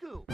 Goku!